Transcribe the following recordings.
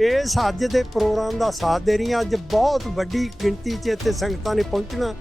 ਇਸ ਅੱਜ ਦੇ ਪ੍ਰੋਗਰਾਮ ਦਾ ਸਾਥ ਦੇ ਰਹੀਆਂ। ਅੱਜ ਬਹੁਤ ਵੱਡੀ ਗਿਣਤੀ 'ਚ ਇੱਥੇ ਸੰਗਤਾਂ ਨੇ ਪਹੁੰਚਣਾ।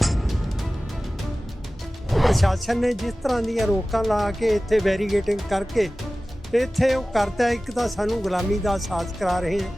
ਪ੍ਰਸ਼ਾਸਨ ਨੇ ਜਿਸ ਤਰ੍ਹਾਂ ਦੀਆਂ ਰੋਕਾਂ ਲਾ ਕੇ ਇੱਥੇ ਬੈਰੀਗੇਟਿੰਗ ਕਰਕੇ ਇੱਥੇ ਉਹ ਕਰਤਾ ਇੱਕ ਤਾਂ ਸਾਨੂੰ ਗੁਲਾਮੀ ਦਾ ਅਹਿਸਾਸ ਕਰਾ ਰਹੇ ਹੈ।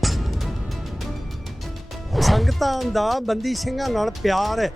ਸੰਗਤਾਂ ਦਾ ਬੰਦੀ ਸਿੰਘਾਂ ਨਾਲ ਪਿਆਰ ਹੈ।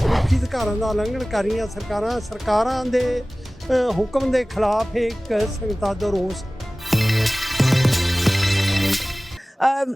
ਮੁਖੀ ਅਧਿਕਾਰਾਂ ਦਾ ਉਲੰਘਣ ਕਰ ਰਹੀਆਂ ਸਰਕਾਰਾਂ। ਸਰਕਾਰਾਂ ਦੇ ਹੁਕਮ ਦੇ ਖਿਲਾਫ ਇੱਕ ਸੰਗਤਾਂ ਦਾ ਰੋਸ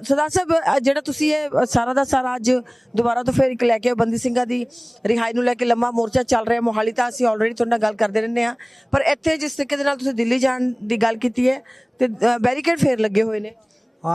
ਸਰਦਾਰ ਸਾਹਿਬ ਜਿਹੜਾ ਤੁਸੀਂ ਇਹ ਸਾਰਾ ਦਾ ਸਾਰਾ ਅੱਜ ਦੁਬਾਰਾ ਤੋਂ ਫਿਰ ਇੱਕ ਲੈ ਕੇ ਆਏ ਬੰਦੀ ਸਿੰਘਾਂ ਦੀ ਰਿਹਾਈ ਨੂੰ ਲੈ ਕੇ ਲੰਮਾ ਮੋਰਚਾ ਚੱਲ ਰਿਹਾ ਮੋਹਾਲੀ ਤਾਂ ਅਸੀਂ ਆਲਰੇਡੀ ਤੁਹਾਡੇ ਨਾਲ ਗੱਲ ਕਰਦੇ ਰਹਿੰਦੇ ਆ ਪਰ ਇੱਥੇ ਜਿਸ ਤਰੀਕੇ ਦੇ ਨਾਲ ਤੁਸੀਂ ਦਿੱਲੀ ਜਾਣ ਦੀ ਗੱਲ ਕੀਤੀ ਹੈ ਤੇ ਬੈਰੀਕੇਡ ਫੇਰ ਲੱਗੇ ਹੋਏ ਨੇ।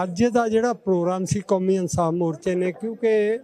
ਅੱਜ ਦਾ ਜਿਹੜਾ ਪ੍ਰੋਗਰਾਮ ਸੀ ਕੌਮੀ ਇਨਸਾਫ ਮੋਰਚੇ ਨੇ ਕਿਉਂਕਿ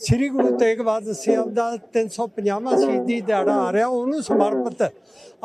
ਸ੍ਰੀ ਗੁਰੂ ਤੇਗ ਬਹਾਦਰ ਸਾਹਿਬ ਦਾ 350ਵਾਂ ਸ਼ਹੀਦੀ ਦਿਹਾੜਾ ਆ ਰਿਹਾ ਉਹਨੂੰ ਸਮਰਪਿਤ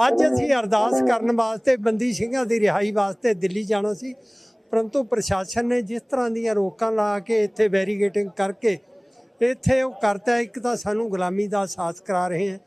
ਅੱਜ ਅਸੀਂ ਅਰਦਾਸ ਕਰਨ ਵਾਸਤੇ ਬੰਦੀ ਸਿੰਘਾਂ ਦੀ ਰਿਹਾਈ ਵਾਸਤੇ ਦਿੱਲੀ ਜਾਣਾ ਸੀ। ਪਰੰਤੂ ਪ੍ਰਸ਼ਾਸਨ ਨੇ ਜਿਸ ਤਰ੍ਹਾਂ ਦੀਆਂ ਰੋਕਾਂ ਲਾ ਕੇ ਇੱਥੇ ਬੈਰੀਗੇਟਿੰਗ ਕਰਕੇ ਇੱਥੇ ਉਹ ਕਰਤਾ, ਇੱਕ ਤਾਂ ਸਾਨੂੰ ਗੁਲਾਮੀ ਦਾ ਅਹਿਸਾਸ ਕਰਾ ਰਹੇ ਹੈ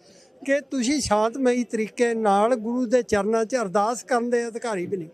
ਕਿ ਤੁਸੀਂ ਸ਼ਾਂਤਮਈ ਤਰੀਕੇ ਨਾਲ ਗੁਰੂ ਦੇ ਚਰਨਾਂ 'ਚ ਅਰਦਾਸ ਕਰਨ ਦੇ ਅਧਿਕਾਰੀ ਵੀ ਨਹੀਂ।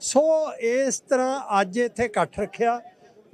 ਸੋ ਇਸ ਤਰ੍ਹਾਂ ਅੱਜ ਇੱਥੇ ਇਕੱਠ ਰੱਖਿਆ।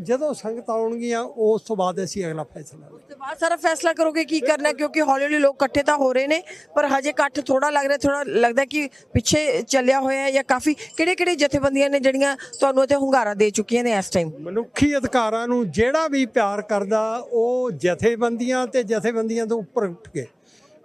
ਜਦੋਂ ਸੰਗਤ ਆਉਣਗੀਆਂ ਉਸ ਤੋਂ ਬਾਅਦ ਅਸੀਂ ਅਗਲਾ ਫੈਸਲਾ ਲਵਾਂਗੇ ਤੇ ਬਾਅਦ ਸਾਰਾ ਫੈਸਲਾ ਕਰੋਗੇ ਕੀ ਕਰਨਾ? ਕਿਉਂਕਿ ਹੌਲੀ ਹੌਲੀ ਲੋਕ ਇਕੱਠੇ ਤਾਂ ਹੋ ਰਹੇ ਨੇ ਪਰ ਹਜੇ ਇਕੱਠ ਥੋੜਾ ਲੱਗ ਰਿਹਾ ਥੋੜਾ ਲੱਗਦਾ ਕਿ ਪਿੱਛੇ ਚੱਲਿਆ ਹੋਇਆ ਹੈ ਜਾਂ ਕਾਫੀ ਕਿਹੜੇ ਕਿਹੜੇ ਜਥੇਬੰਦੀਆਂ ਨੇ ਜਿਹੜੀਆਂ ਤੁਹਾਨੂੰ ਇੱਥੇ ਹੁੰਗਾਰਾ ਦੇ ਚੁੱਕੀਆਂ ਨੇ ਇਸ ਟਾਈਮ ਮਨੁੱਖੀ ਅਧਿਕਾਰਾਂ ਨੂੰ ਜਿਹੜਾ ਵੀ ਪਿਆਰ ਕਰਦਾ ਉਹ ਜਥੇਬੰਦੀਆਂ ਤੇ ਜਥੇਬੰਦੀਆਂ ਤੋਂ ਉੱਪਰ ਉੱਠ ਕੇ।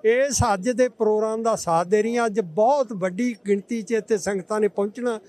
ਇਸ ਅੱਜ ਦੇ ਪ੍ਰੋਗਰਾਮ ਦਾ ਸਾਥ ਦੇ ਰਹੀਆਂ। ਅੱਜ ਬਹੁਤ ਵੱਡੀ ਗਿਣਤੀ 'ਚ ਇੱਥੇ ਸੰਗਤਾਂ ਨੇ ਪਹੁੰਚਣਾ।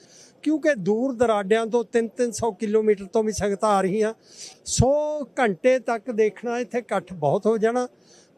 ਕਿਉਂਕਿ ਦੂਰ ਦਰਾਡਿਆਂ ਤੋਂ 3-300 ਕਿਲੋਮੀਟਰ ਤੋਂ ਵੀ ਸੰਗਤਾਂ ਆ ਰਹੀਆਂ। ਸੋ ਘੰਟੇ ਤੱਕ ਦੇਖਣਾ ਇੱਥੇ ਇਕੱਠ ਬਹੁਤ ਹੋ ਜਾਣਾ।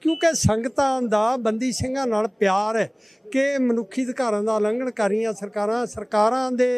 ਕਿਉਂਕਿ ਸੰਗਤਾਂ ਦਾ, ਬੰਦੀ ਸਿੰਘਾਂ ਨਾਲ ਪਿਆਰ ਹੈ ਕਿ ਮਨੁੱਖੀ ਅਧਿਕਾਰਾਂ ਦਾ ਉਲੰਘਣ ਕਰ ਰਹੀਆਂ ਸਰਕਾਰਾਂ। ਸਰਕਾਰਾਂ ਦੇ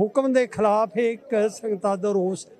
ਹੁਕਮ ਦੇ ਖਿਲਾਫ ਇੱਕ ਸੰਗਤਾਂ ਦਾ ਰੋਸ ਹੈ।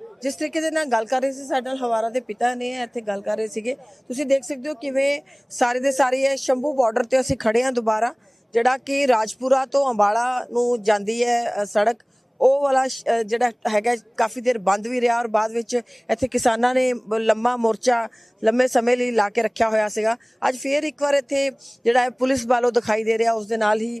ਜਿਸ ਤਰੀਕੇ ਦੇ ਨਾਲ ਗੱਲ ਕਰ ਰਹੇ ਸੀ ਸਾਡੇ ਨਾਲ ਹਵਾਰਾ ਦੇ ਪਿਤਾ ਨੇ ਇੱਥੇ ਗੱਲ ਕਰ ਰਹੇ ਸੀਗੇ। ਤੁਸੀਂ ਦੇਖ ਸਕਦੇ ਹੋ ਕਿਵੇਂ ਸਾਰੇ ਦੇ ਸਾਰੇ ਇਹ ਸ਼ੰਭੂ ਬਾਰਡਰ ਤੇ ਅਸੀਂ ਖੜੇ ਹਾਂ ਦੁਬਾਰਾ। ਜਿਹੜਾ ਕਿ ਰਾਜਪੁਰਾ ਤੋਂ ਅੰਬਾਲਾ ਨੂੰ ਜਾਂਦੀ ਹੈ ਸੜਕ, ਉਹ ਵਾਲਾ ਸ਼- ਜਿਹੜਾ ਹੈਗਾ ਕਾਫੀ ਦੇਰ ਬੰਦ ਵੀ ਰਿਹਾ ਔਰ ਬਾਅਦ ਵਿੱਚ ਇੱਥੇ ਕਿਸਾਨਾਂ ਨੇ ਬ- ਲੰਮਾ ਮੋਰਚਾ ਲੰਮੇ ਸਮੇਂ ਲਈ ਲਾ ਕੇ ਰੱਖਿਆ ਹੋਇਆ ਸੀਗਾ। ਅੱਜ ਫੇਰ ਇੱਕ ਵਾਰ ਇੱਥੇ ਜਿਹੜਾ ਹੈ ਪੁਲਿਸ ਵਾਲੋ ਦਿਖਾਈ ਦੇ ਰਿਹਾ, ਉਸ ਦੇ ਨਾਲ ਹੀ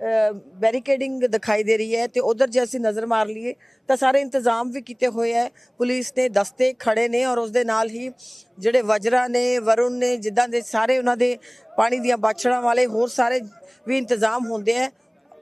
ਬੈਰੀਕੇਡਿੰਗ ਦਿਖਾਈ ਦੇ ਰਹੀ ਹੈ ਤੇ ਉਧਰ ਜੇ ਅਸੀਂ ਨਜ਼ਰ ਮਾਰ ਲਈਏ ਤਾਂ ਸਾਰੇ ਇੰਤਜ਼ਾਮ ਵੀ ਕੀਤੇ ਹੋਏ ਹੈ। ਪੁਲਿਸ ਨੇ ਦਸਤੇ ਖੜੇ ਨੇ ਔਰ ਉਸ ਦੇ ਨਾਲ ਹੀ ਜਿਹੜੇ ਵਜਰਾ ਨੇ, ਵਰੁਣ ਨੇ, ਜਿੱਦਾਂ ਦੇ ਸਾਰੇ ਉਹਨਾਂ ਦੇ ਪਾਣੀ ਦੀਆਂ ਬਾਛੜਾਂ ਵਾਲੇ ਹੋਰ ਸਾਰੇ ਵੀ ਇੰਤਜ਼ਾਮ ਹੁੰਦੇ ਹੈ।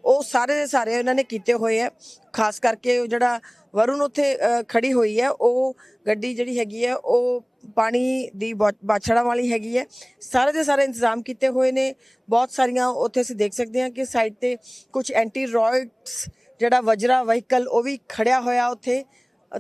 ਉਹ ਸਾਰੇ ਦੇ ਸਾਰੇ ਉਹਨਾਂ ਨੇ ਕੀਤੇ ਹੋਏ ਹੈ ਖਾਸ ਕਰਕੇ ਉਹ ਜਿਹੜਾ ਵਰੁਣ ਉੱਥੇ ਅ, ਖੜੀ ਹੋਈ ਹੈ ਉਹ ਗੱਡੀ ਜਿਹੜੀ ਹੈਗੀ ਹੈ ਉਹ ਪਾਣੀ ਦੀ ਬਾ- ਬਾਛੜਾਂ ਵਾਲੀ ਹੈਗੀ ਹੈ ਸਾਰੇ ਦੇ ਸਾਰੇ ਇੰਤਜ਼ਾਮ ਕੀਤੇ ਹੋਏ ਨੇ। ਬਹੁਤ ਸਾਰੀਆਂ ਉੱਥੇ ਅਸੀਂ ਦੇਖ ਸਕਦੇ ਹਾਂ ਕਿ ਸਾਈਡ ਤੇ ਕੁਝ ਐਂਟੀ ਰॉयਟਸ ਜਿਹੜਾ ਵਜਰਾ ਵਹੀਕਲ ਉਹ ਵੀ ਖੜਿਆ ਹੋਇਆ ਉੱਥੇ।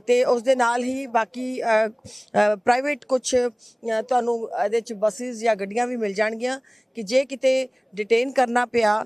ਤੇ ਉਸ ਦੇ ਨਾਲ ਹੀ ਬਾਕੀ ਪ੍ਰਾਈਵੇਟ ਕੁਝ ਤੁਹਾਨੂੰ ਇਹਦੇ ਚ ਬੱਸਿਸ ਜਾਂ ਗੱਡੀਆਂ ਵੀ ਮਿਲ ਜਾਣਗੀਆਂ ਕਿ ਜੇ ਕਿਤੇ ਡਿਟੇਨ ਕਰਨਾ ਪਿਆ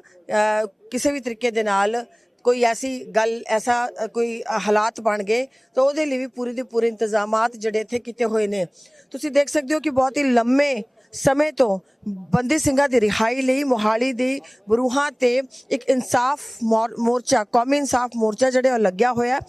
ਕਿਸੇ ਵੀ ਤਰੀਕੇ ਦੇ ਨਾਲ ਕੋਈ ਐਸੀ ਗੱਲ, ਐਸਾ ਕੋਈ ਹਾਲਾਤ ਬਣ ਗਏ, ਤਾਂ ਉਹਦੇ ਲਈ ਵੀ ਪੂਰੀ ਦੇ ਪੂਰੇ ਇੰਤਜ਼ਾਮਾਤ ਜਿਹੜੇ ਇੱਥੇ ਕੀਤੇ ਹੋਏ ਨੇ ਤੁਸੀਂ ਦੇਖ ਸਕਦੇ ਹੋ ਕਿ ਬਹੁਤ ਹੀ ਲੰਮੇ ਸਮੇਂ ਤੋਂ ਬੰਦੀ ਸਿੰਘਾਂ ਦੀ ਰਿਹਾਈ ਲਈ ਮੋਹਾਲੀ ਦੀ ਬਰੂਹਾਂ ਤੇ ਇੱਕ ਇਨਸਾਫ ਮੋਰ- ਮੋਰਚਾ, ਕੌਮੀ ਇਨਸਾਫ ਮੋਰਚਾ ਜਿਹੜਾ ਉਹ ਲੱਗਿਆ ਹੋਇਆ ਹੈ।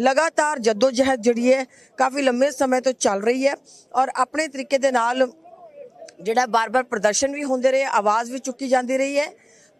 ਲਗਾਤਾਰ ਜਦੋਜਹਿਦ ਜਿਹੜੀ ਹੈ ਕਾਫੀ ਲੰਮੇ ਸਮੇਂ ਤੋਂ ਚੱਲ ਰਹੀ ਹੈ ਔਰ ਆਪਣੇ ਤਰੀਕੇ ਦੇ ਨਾਲ ਜਿਹੜਾ ਬਾਰ-ਬਾਰ ਪ੍ਰਦਰਸ਼ਨ ਵੀ ਹੁੰਦੇ ਰਹੇ, ਆਵਾਜ਼ ਵੀ ਚੁੱਕੀ ਜਾਂਦੀ ਰਹੀ ਹੈ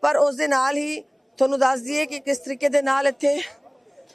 ਪਰ ਉਸ ਦੇ ਨਾਲ ਹੀ ਤੁਹਾਨੂੰ ਦੱਸ ਦਈਏ ਕਿ ਕਿਸ ਤਰੀਕੇ ਦੇ ਨਾਲ ਇੱਥੇ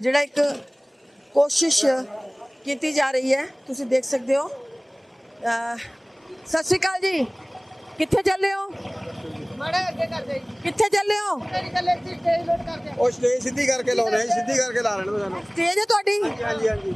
ਜਿਹੜਾ ਇੱਕ ਕੋਸ਼ਿਸ਼ ਕੀਤੀ ਜਾ ਰਹੀ ਹੈ ਤੁਸੀਂ ਦੇਖ ਸਕਦੇ ਹੋ। ਸਤਿ ਸ਼੍ਰੀ ਅਕਾਲ ਜੀ। ਕਿੱਥੇ ਚੱਲੇ ਹੋ? ਮਾੜੇ ਅੱਗੇ ਕਰਦੇ ਕਿੱਥੇ ਚੱਲੇ ਹੋ? ਗੱਲੇ ਦੀ ਸਟੇਜ ਲੋਡ ਕਰਦੇ ਉਹ ਸਟੇਜ ਸਿੱਧੀ ਕਰਕੇ ਲਾਉਣੇ ਆ, ਸਿੱਧੀ ਕਰਕੇ ਲਾ ਲੈਣ ਸਾਨੂੰ। ਸਟੇਜ ਹੈ ਤੁਹਾਡੀ? ਹਾਂਜੀ ਹਾਂਜੀ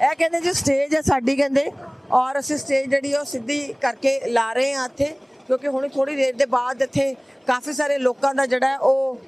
ਇਹ ਕਹਿੰਦੇ ਜੀ ਸਟੇਜ ਹੈ ਸਾਡੀ ਕਹਿੰਦੇ। ਔਰ ਅਸੀਂ ਸਟੇਜ ਜਿਹੜੀ ਉਹ ਸਿੱਧੀ ਕਰਕੇ ਲਾ ਰਹੇ ਹਾਂ ਇੱਥੇ। ਕਿਉਂਕਿ ਹੁਣ ਥੋੜੀ ਦੇਰ ਦੇ ਬਾਅਦ ਇੱਥੇ ਕਾਫੀ ਸਾਰੇ ਲੋਕਾਂ ਦਾ ਜਿਹੜਾ ਉਹ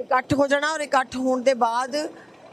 ਇਕੱਠ ਹੋ ਜਾਣਾ ਔਰ ਇਕੱਠ ਹੋਣ ਦੇ ਬਾਅਦ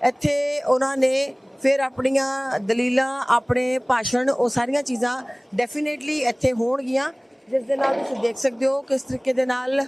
ਇੱਥੇ ਉਹਨਾਂ ਨੇ ਫਿਰ ਆਪਣੀਆਂ ਦਲੀਲਾਂ, ਆਪਣੇ ਭਾਸ਼ਣ, ਉਹ ਸਾਰੀਆਂ ਚੀਜ਼ਾਂ ਡੈਫੀਨੇਟਲੀ ਇੱਥੇ ਹੋਣਗੀਆਂ। ਜਿਸ ਦੇ ਨਾਲ ਤੁਸੀਂ ਦੇਖ ਸਕਦੇ ਹੋ ਕਿਸ ਤਰੀਕੇ ਦੇ ਨਾਲ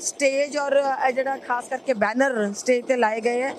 ਸਟੇਜ ਔਰ ਇਹ ਜਿਹੜਾ ਖਾਸ ਕਰਕੇ ਬੈਨਰ ਸਟੇਜ ਤੇ ਲਾਏ ਗਏ ਹੈ।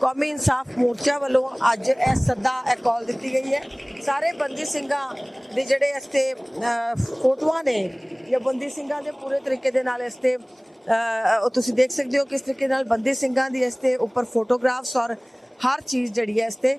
ਕੌਮੀ ਇਨਸਾਫ ਮੋਰਚਾ ਵੱਲੋਂ ਅੱਜ ਇਹ ਸੱਦਾ, ਇਹ ਕਾਲ ਦਿੱਤੀ ਗਈ ਹੈ। ਸਾਰੇ ਬੰਦੀ ਸਿੰਘਾਂ ਦੇ ਜਿਹੜੇ ਇਸ ਤੇ ਫੋਟੋਆਂ ਨੇ, ਜਾਂ ਬੰਦੀ ਸਿੰਘਾਂ ਦੇ ਪੂਰੇ ਤਰੀਕੇ ਦੇ ਨਾਲ ਇਸ ਤੇ ਉਹ ਤੁਸੀਂ ਦੇਖ ਸਕਦੇ ਹੋ ਕਿਸ ਤਰੀਕੇ ਨਾਲ ਬੰਦੀ ਸਿੰਘਾਂ ਦੀ ਇਸ ਤੇ ਉੱਪਰ ਫੋਟੋਗ੍ਰਾਫਸ ਔਰ ਹਰ ਚੀਜ਼ ਜਿਹੜੀ ਹੈ ਇਸ ਤੇ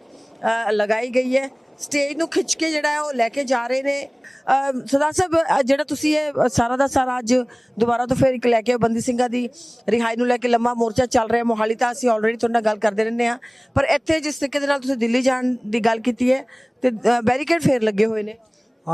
ਲਗਾਈ ਗਈ ਹੈ। ਸਟੇਜ ਨੂੰ ਖਿੱਚ ਕੇ ਜਿਹੜਾ ਉਹ ਲੈ ਕੇ ਜਾ ਰਹੇ ਨੇ। ਅਮ ਸਰਦਾਰ ਸਾਹਿਬ ਜਿਹੜਾ ਤੁਸੀਂ ਇਹ ਸਾਰਾ ਦਾ ਸਾਰਾ ਅੱਜ ਦੁਬਾਰਾ ਤੋਂ ਫਿਰ ਇੱਕ ਲੈ ਕੇ ਬੰਦੀ ਸਿੰਘਾਂ ਦੀ ਰਿਹਾਈ ਨੂੰ ਲੈ ਕੇ ਲੰਮਾ ਮੋਰਚਾ ਚੱਲ ਰਿਹਾ। ਮੋਹਾਲੀ ਤਾਂ ਅਸੀਂ ਆਲਰੇਡੀ ਤੁਹਾਡੇ ਨਾਲ ਗੱਲ ਕਰਦੇ ਰਹਿੰਦੇ ਆ ਪਰ ਇੱਥੇ ਜਿਸ ਤਰੀਕੇ ਦੇ ਨਾਲ ਤੁਸੀਂ ਦਿੱਲੀ ਜਾਣ ਦੀ ਗੱਲ ਕੀਤੀ ਹੈ ਤੇ ਬੈਰੀਕੇਡ ਫੇਰ ਲੱਗੇ ਹੋਏ ਨੇ।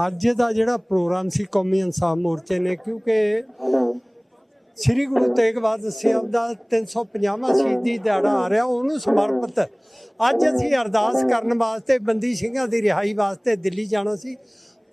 ਅੱਜ ਦਾ ਜਿਹੜਾ ਪ੍ਰੋਗਰਾਮ ਸੀ ਕੌਮੀ ਇਨਸਾਫ ਮੋਰਚੇ ਨੇ, ਕਿਉਂਕਿ ਸ੍ਰੀ ਗੁਰੂ ਤੇਗ ਬਹਾਦਰ ਸਾਹਿਬ ਦਾ 350ਵਾਂ ਸ਼ਹੀਦੀ ਦਿਹਾੜਾ ਆ ਰਿਹਾ, ਉਹਨੂੰ ਸਮਰਪਿਤ ਅੱਜ ਅਸੀਂ ਅਰਦਾਸ ਕਰਨ ਵਾਸਤੇ, ਬੰਦੀ ਸਿੰਘਾਂ ਦੀ ਰਿਹਾਈ ਵਾਸਤੇ ਦਿੱਲੀ ਜਾਣਾ ਸੀ।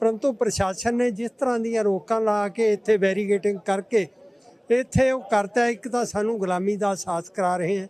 ਪਰੰਤੂ ਪ੍ਰਸ਼ਾਸਨ ਨੇ ਜਿਸ ਤਰ੍ਹਾਂ ਦੀਆਂ ਰੋਕਾਂ ਲਾ ਕੇ ਇੱਥੇ ਬੈਰੀਗੇਟਿੰਗ ਕਰਕੇ ਇੱਥੇ ਉਹ ਕਰਤਾ, ਇੱਕ ਤਾਂ ਸਾਨੂੰ ਗੁਲਾਮੀ ਦਾ ਅਹਿਸਾਸ ਕਰਾ ਰਹੇ ਹੈ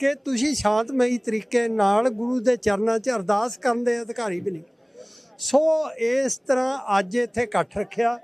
ਕਿ ਤੁਸੀਂ ਸ਼ਾਂਤਮਈ ਤਰੀਕੇ ਨਾਲ ਗੁਰੂ ਦੇ ਚਰਨਾਂ 'ਚ ਅਰਦਾਸ ਕਰਨ ਦੇ ਅਧਿਕਾਰੀ ਵੀ ਨਹੀਂ ਸੋ ਇਸ ਤਰ੍ਹਾਂ ਅੱਜ ਇੱਥੇ ਇਕੱਠ ਰੱਖਿਆ।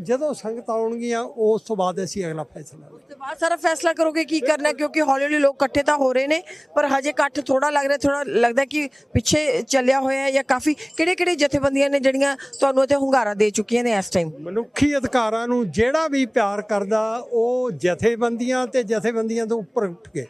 ਜਦੋਂ ਸੰਗਤ ਆਉਣਗੀਆਂ ਉਸ ਤੋਂ ਬਾਅਦ ਅਸੀਂ ਅਗਲਾ ਫੈਸਲਾ ਲਵਾਂਗੇ ਤੇ ਬਾਅਦ ਸਾਰਾ ਫੈਸਲਾ ਕਰੋਗੇ ਕੀ ਕਰਨਾ? ਕਿਉਂਕਿ ਹੌਲੀ ਹੌਲੀ ਲੋਕ ਇਕੱਠੇ ਤਾਂ ਹੋ ਰਹੇ ਨੇ ਪਰ ਹਜੇ ਇਕੱਠ ਥੋੜਾ ਲੱਗ ਰਿਹਾ ਥੋੜਾ ਲੱਗਦਾ ਕਿ ਪਿੱਛੇ ਚੱਲਿਆ ਹੋਇਆ ਹੈ ਜਾਂ ਕਾਫੀ ਕਿਹੜੇ ਕਿਹੜੇ ਜਥੇਬੰਦੀਆਂ ਨੇ ਜਿਹੜੀਆਂ ਤੁਹਾਨੂੰ ਇੱਥੇ ਹੁੰਗਾਰਾ ਦੇ ਚੁੱਕੀਆਂ ਨੇ ਇਸ ਟਾਈਮ ਮਨੁੱਖੀ ਅਧਿਕਾਰਾਂ ਨੂੰ ਜਿਹੜਾ ਵੀ ਪਿਆਰ ਕਰਦਾ ਉਹ ਜਥੇਬੰਦੀਆਂ ਤੇ ਜਥੇਬੰਦੀਆਂ ਤੋਂ ਉੱਪਰ ਉੱਠ ਕੇ।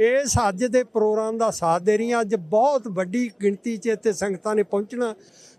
ਇਸ ਅੱਜ ਦੇ ਪ੍ਰੋਗਰਾਮ ਦਾ ਸਾਥ ਦੇ ਰਹੀਆਂ। ਅੱਜ ਬਹੁਤ ਵੱਡੀ ਗਿਣਤੀ 'ਚ ਇੱਥੇ ਸੰਗਤਾਂ ਨੇ ਪਹੁੰਚਣਾ।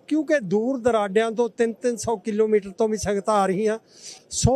ਕਿਉਂਕਿ ਦੂਰ ਦਰਾਡਿਆਂ ਤੋਂ 3-300 ਕਿਲੋਮੀਟਰ ਤੋਂ ਵੀ ਸੰਗਤਾਂ ਆ ਰਹੀਆਂ। ਸੋ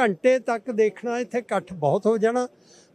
ਘੰਟੇ ਤੱਕ ਦੇਖਣਾ ਇੱਥੇ ਇਕੱਠ ਬਹੁਤ ਹੋ ਜਾਣਾ।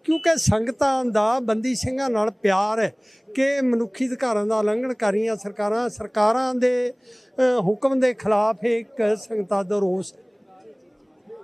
ਕਿਉਂਕਿ ਸੰਗਤਾਂ ਦਾ, ਬੰਦੀ ਸਿੰਘਾਂ ਨਾਲ ਪਿਆਰ ਹੈ ਕਿ ਮਨੁੱਖੀ ਅਧਿਕਾਰਾਂ ਦਾ ਉਲੰਘਣ ਕਰ ਰਹੀਆਂ ਸਰਕਾਰਾਂ। ਸਰਕਾਰਾਂ ਦੇ ਹੁਕਮ ਦੇ ਖਿਲਾਫ ਇੱਕ ਸੰਗਤਾਂ ਦਾ ਰੋਸ ਹੈ।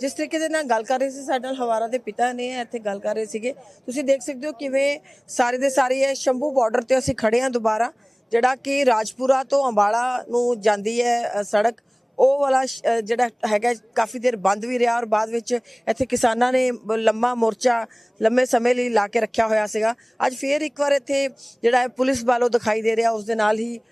ਜਿਸ ਤਰੀਕੇ ਦੇ ਨਾਲ ਗੱਲ ਕਰ ਰਹੇ ਸੀ ਸਾਡੇ ਨਾਲ ਹਵਾਰਾ ਦੇ ਪਿਤਾ ਨੇ ਇੱਥੇ ਗੱਲ ਕਰ ਰਹੇ ਸੀਗੇ। ਤੁਸੀਂ ਦੇਖ ਸਕਦੇ ਹੋ ਕਿਵੇਂ ਸਾਰੇ ਦੇ ਸਾਰੇ ਇਹ ਸ਼ੰਭੂ ਬਾਰਡਰ ਤੇ ਅਸੀਂ ਖੜੇ ਹਾਂ ਦੁਬਾਰਾ। ਜਿਹੜਾ ਕਿ ਰਾਜਪੁਰਾ ਤੋਂ ਅੰਬਾਲਾ ਨੂੰ ਜਾਂਦੀ ਹੈ ਸੜਕ, ਉਹ ਵਾਲਾ ਸ਼- ਜਿਹੜਾ ਹੈਗਾ ਕਾਫੀ ਦੇਰ ਬੰਦ ਵੀ ਰਿਹਾ ਔਰ ਬਾਅਦ ਵਿੱਚ ਇੱਥੇ ਕਿਸਾਨਾਂ ਨੇ ਲੰਮਾ ਮੋਰਚਾ ਲੰਮੇ ਸਮੇਂ ਲਈ ਲਾ ਕੇ ਰੱਖਿਆ ਹੋਇਆ ਸੀਗਾ। ਅੱਜ ਫੇਰ ਇੱਕ ਵਾਰ ਇੱਥੇ ਜਿਹੜਾ ਪੁਲਿਸ ਵਾਲੋ ਦਿਖਾਈ ਦੇ ਰਿਹਾ, ਉਸ ਦੇ ਨਾਲ ਹੀ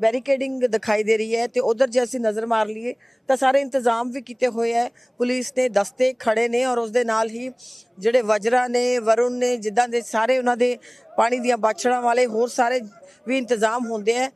ਬੈਰੀਕੇਡਿੰਗ ਦਿਖਾਈ ਦੇ ਰਹੀ ਹੈ ਤੇ ਉਧਰ ਜੇ ਅਸੀਂ ਨਜ਼ਰ ਮਾਰ ਲਈਏ ਤਾਂ ਸਾਰੇ ਇੰਤਜ਼ਾਮ ਵੀ ਕੀਤੇ ਹੋਏ ਹੈ। ਪੁਲਿਸ ਨੇ ਦਸਤੇ ਖੜੇ ਨੇ ਔਰ ਉਸ ਦੇ ਨਾਲ ਹੀ ਜਿਹੜੇ ਵਜਰਾ ਨੇ, ਵਰੁਣ ਨੇ, ਜਿੱਦਾਂ ਦੇ ਸਾਰੇ ਉਹਨਾਂ ਦੇ ਪਾਣੀ ਦੀਆਂ ਬਾਛੜਾਂ ਵਾਲੇ ਹੋਰ ਸਾਰੇ ਵੀ ਇੰਤਜ਼ਾਮ ਹੁੰਦੇ ਹੈ।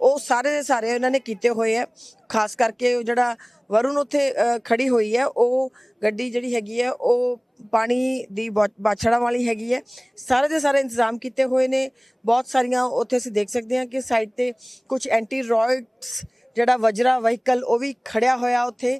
ਉਹ ਸਾਰੇ ਦੇ ਸਾਰੇ ਉਹਨਾਂ ਨੇ ਕੀਤੇ ਹੋਏ ਹੈ ਖਾਸ ਕਰਕੇ ਉਹ ਜਿਹੜਾ ਵਰੁਣ ਉੱਥੇ ਅ, ਖੜੀ ਹੋਈ ਹੈ ਉਹ ਗੱਡੀ ਜਿਹੜੀ ਹੈਗੀ ਹੈ ਉਹ ਪਾਣੀ ਦੀ ਬਾ- ਬਾਛੜਾਂ ਵਾਲੀ ਹੈਗੀ ਹੈ ਸਾਰੇ ਦੇ ਸਾਰੇ ਇੰਤਜ਼ਾਮ ਕੀਤੇ ਹੋਏ ਨੇ। ਬਹੁਤ ਸਾਰੀਆਂ ਉੱਥੇ ਅਸੀਂ ਦੇਖ ਸਕਦੇ ਹਾਂ ਕਿ ਸਾਈਡ ਤੇ ਕੁਝ ਐਂਟੀ ਰॉयਟਸ ਜਿਹੜਾ ਵਜਰਾ ਵਹੀਕਲ ਉਹ ਵੀ ਖੜਿਆ ਹੋਇਆ ਉੱਥੇ।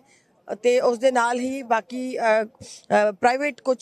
ਤੇ ਉਸ ਦੇ ਨਾਲ ਹੀ ਬਾਕੀ ਪ੍ਰਾਈਵੇਟ ਕੁਝ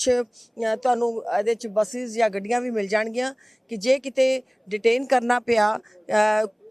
ਤੁਹਾਨੂੰ ਇਹਦੇ ਚ ਬੱਸਿਸ ਜਾਂ ਗੱਡੀਆਂ ਵੀ ਮਿਲ ਜਾਣਗੀਆਂ ਕਿ ਜੇ ਕਿਤੇ ਡਿਟੇਨ ਕਰਨਾ ਪਿਆ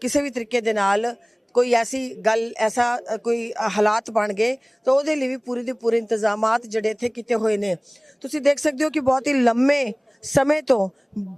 ਕਿਸੇ ਵੀ ਤਰੀਕੇ ਦੇ ਨਾਲ ਕੋਈ ਐਸੀ ਗੱਲ, ਐਸਾ ਕੋਈ ਹਾਲਾਤ ਬਣ ਗਏ ਤਾਂ ਉਹਦੇ ਲਈ ਵੀ ਪੂਰੀ ਦੇ ਪੂਰੇ ਇੰਤਜ਼ਾਮਾਤ ਜਿਹੜੇ ਇੱਥੇ ਕੀਤੇ ਹੋਏ ਨੇ। ਤੁਸੀਂ ਦੇਖ ਸਕਦੇ ਹੋ ਕਿ ਬਹੁਤ ਹੀ ਲੰਮੇ ਸਮੇਂ ਤੋਂ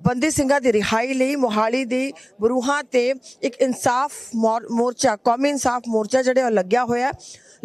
ਬੰਦੀ ਸਿੰਘਾਂ ਦੀ ਰਿਹਾਈ ਲਈ ਮੋਹਾਲੀ ਦੀ ਬਰੂਹਾਂ ਤੇ ਇੱਕ ਇਨਸਾਫ ਮੋਰ- ਮੋਰਚਾ, ਕੌਮੀ ਇਨਸਾਫ ਮੋਰਚਾ ਜਿਹੜਾ ਉਹ ਲੱਗਿਆ ਹੋਇਆ।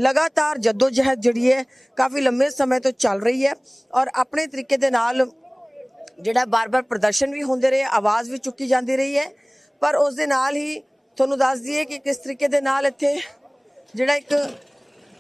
ਲਗਾਤਾਰ ਜਦੋਜਹਿਦ ਜਿਹੜੀ ਹੈ ਕਾਫੀ ਲੰਮੇ ਸਮੇਂ ਤੋਂ ਚੱਲ ਰਹੀ ਹੈ ਔਰ ਆਪਣੇ ਤਰੀਕੇ ਦੇ ਨਾਲ ਜਿਹੜਾ ਬਾਰ-ਬਾਰ ਪ੍ਰਦਰਸ਼ਨ ਵੀ ਹੁੰਦੇ ਰਹੇ, ਆਵਾਜ਼ ਵੀ ਚੁੱਕੀ ਜਾਂਦੀ ਰਹੀ ਹੈ। ਪਰ ਉਸ ਦੇ ਨਾਲ ਹੀ ਤੁਹਾਨੂੰ ਦੱਸ ਦਈਏ ਕਿ ਕਿਸ ਤਰੀਕੇ ਦੇ ਨਾਲ ਇੱਥੇ ਜਿਹੜਾ ਇੱਕ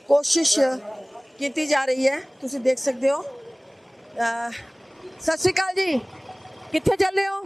ਕੋਸ਼ਿਸ਼ ਕੀਤੀ ਜਾ ਰਹੀ ਹੈ, ਤੁਸੀਂ ਦੇਖ ਸਕਦੇ ਹੋ। ਸਤਿ ਸ਼੍ਰੀ ਅਕਾਲ ਜੀ। ਕਿੱਥੇ ਚੱਲੇ ਹੋ?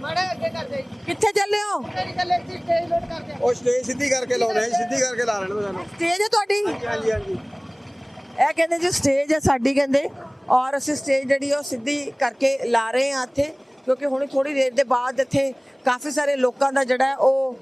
ਮਾੜੇ ਅੱਗੇ ਕਿੱਥੇ ਚੱਲੇ ਹੋ? ਤੇਰੀ ਚੱਲੇ ਸੀ ਸਟੇਜ ਲੋਡ ਕਰਦੇ ਉਹ ਸਟੇਜ ਸਿੱਧੀ ਕਰਕੇ ਲਾਉਣੇ ਆ ਸਿੱਧੀ ਕਰਕੇ ਲਾ ਲੈਣ ਸਾਨੂੰ। ਸਟੇਜ ਹੈ ਤੁਹਾਡੀ? ਹਾਂਜੀ ਹਾਂਜੀ ਇਹ ਕਹਿੰਦੇ ਜੀ ਸਟੇਜ ਹੈ ਸਾਡੀ ਕਹਿੰਦੇ। ਔਰ ਅਸੀਂ ਸਟੇਜ ਜਿਹੜੀ ਉਹ ਸਿੱਧੀ ਕਰਕੇ ਲਾ ਰਹੇ ਹਾਂ ਇੱਥੇ ਕਿਉਂਕਿ ਹੁਣ ਥੋੜੀ ਦੇਰ ਦੇ ਬਾਅਦ ਇੱਥੇ ਕਾਫੀ ਸਾਰੇ ਲੋਕਾਂ ਦਾ ਜਿਹੜਾ ਉਹ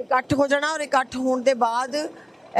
ਇਕੱਠ ਹੋ ਜਾਣਾ ਔਰ ਇਕੱਠ ਹੋਣ ਦੇ ਬਾਅਦ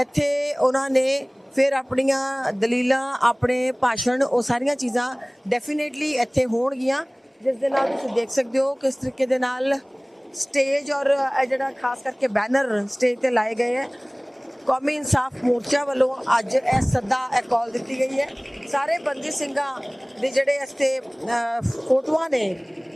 ਇੱਥੇ ਉਹਨਾਂ ਨੇ ਫਿਰ ਆਪਣੀਆਂ ਦਲੀਲਾਂ ਆਪਣੇ ਭਾਸ਼ਣ ਉਹ ਸਾਰੀਆਂ ਚੀਜ਼ਾਂ ਡੈਫੀਨੇਟਲੀ ਇੱਥੇ ਹੋਣਗੀਆਂ। ਜਿਸ ਦੇ ਨਾਲ ਤੁਸੀਂ ਦੇਖ ਸਕਦੇ ਹੋ ਕਿਸ ਤਰੀਕੇ ਦੇ ਨਾਲ ਸਟੇਜ ਔਰ ਇਹ ਜਿਹੜਾ ਖਾਸ ਕਰਕੇ ਬੈਨਰ ਸਟੇਜ ਤੇ ਲਾਏ ਗਏ ਹੈ। ਕੌਮੀ ਇਨਸਾਫ ਮੋਰਚਾ ਵੱਲੋਂ ਅੱਜ ਇਹ ਸੱਦਾ, ਇਹ ਕਾਲ ਦਿੱਤੀ ਗਈ ਹੈ। ਸਾਰੇ ਬੰਦੀ ਸਿੰਘਾਂ ਦੇ ਜਿਹੜੇ ਇਸ 'ਤੇ ਫੋਟੋਆਂ ਨੇ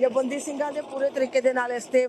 ਜਾਂ ਬੰਦੀ ਸਿੰਘਾਂ ਦੇ ਪੂਰੇ ਤਰੀਕੇ ਦੇ ਨਾਲ ਇਸ 'ਤੇ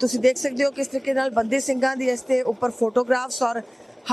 ਤੁਸੀਂ ਦੇਖ ਸਕਦੇ ਹੋ ਕਿਸ ਤਰੀਕੇ ਨਾਲ ਬੰਦੀ ਸਿੰਘਾਂ ਦੀ ਇਸ 'ਤੇ ਉੱਪਰ ਫੋਟੋਗ੍ਰਾਫਸ ਔਰ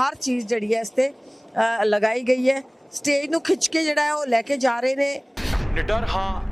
ਹਰ ਚੀਜ਼ ਜਿਹੜੀ ਹੈ ਇਸ 'ਤੇ ਲਗਾਈ ਗਈ ਹੈ। ਸਟੇਜ ਨੂੰ ਖਿੱਚ ਕੇ ਜਿਹੜਾ ਹੈ ਉਹ ਲੈ ਕੇ ਜਾ ਰਹੇ ਨੇ। ਨਿਡਰ ਹਾਂ